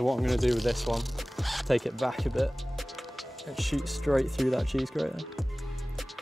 So what I'm gonna do with this one, take it back a bit and shoot straight through that cheese grater.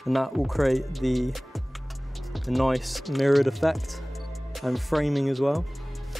And that will create the, the nice mirrored effect and framing as well.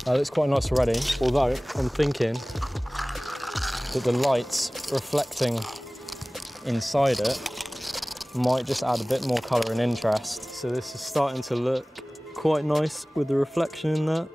That looks quite nice already, although I'm thinking that the lights reflecting inside it might just add a bit more colour and interest. So this is starting to look quite nice with the reflection in there.